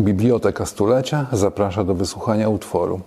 Biblioteka Stulecia zaprasza do wysłuchania utworu.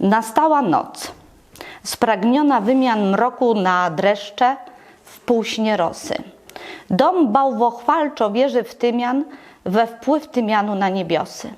Nastała noc, spragniona wymian mroku na dreszcze, w półśnie rosy. Dom bałwochwalczo wierzy w Tymian, we wpływ Tymianu na niebiosy.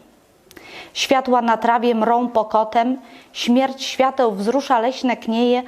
Światła na trawie mrą pokotem, śmierć świateł wzrusza leśne knieje,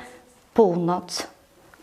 północ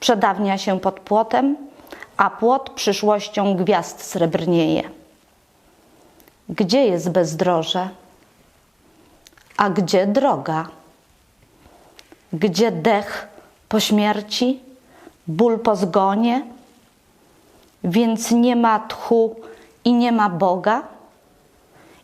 przedawnia się pod płotem, a płot przyszłością gwiazd srebrnieje. Gdzie jest bezdroże? A gdzie droga? Gdzie dech po śmierci, ból po zgonie? Więc nie ma tchu i nie ma Boga,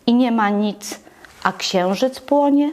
i nie ma nic, a księżyc płonie?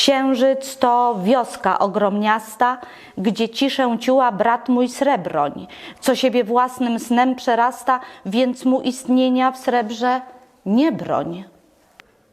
Księżyc to wioska ogromniasta, gdzie ciszę ciuła brat mój srebroń, co siebie własnym snem przerasta, więc mu istnienia w srebrze nie broń.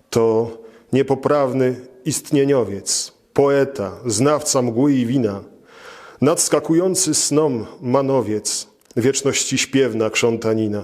To niepoprawny istnieniowiec, poeta, znawca mgły i wina, nadskakujący snom manowiec, wieczności śpiewna krzątanina.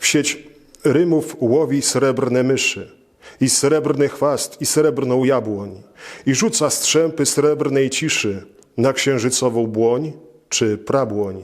W sieć rymów łowi srebrne myszy, i srebrny chwast, i srebrną jabłoń, i rzuca strzępy srebrnej ciszy na księżycową błoń czy prabłoń.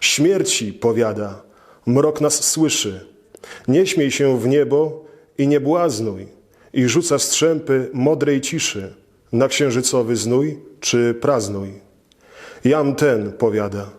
Śmierci, powiada, mrok nas słyszy, nie śmiej się w niebo i nie błaznuj, i rzuca strzępy modrej ciszy na księżycowy znój czy praznój. Jam ten, powiada,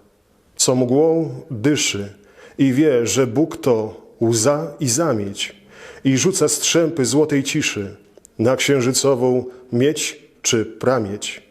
co mgłą dyszy i wie, że Bóg to łza i zamieć i rzuca strzępy złotej ciszy na księżycową miedź czy pramieć.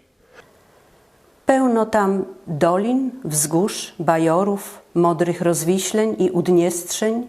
Pełno tam dolin, wzgórz, bajorów, modrych rozwiśleń i udniestrzeń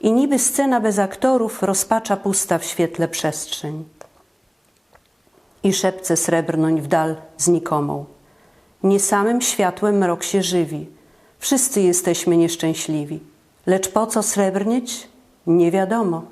i niby scena bez aktorów rozpacza pusta w świetle przestrzeń. I szepce srebrnoń w dal znikomą. Nie samym światłem mrok się żywi. Wszyscy jesteśmy nieszczęśliwi. Lecz po co srebrnieć? Nie wiadomo.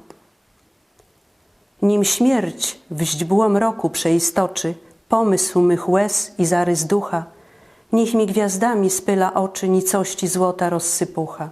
Nim śmierć w źdźbło mroku przeistoczy pomysł mych łez i zarys ducha, niech mi gwiazdami spyla oczy nicości złota rozsypucha.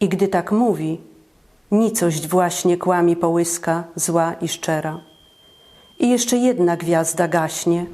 I gdy tak mówi, nicość właśnie kłami połyska zła i szczera. I jeszcze jedna gwiazda gaśnie,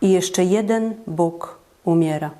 i jeszcze jeden Bóg umiera.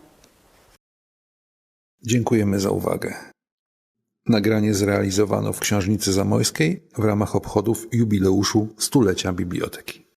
Dziękujemy za uwagę. Nagranie zrealizowano w Książnicy Zamojskiej w ramach obchodów jubileuszu stulecia biblioteki.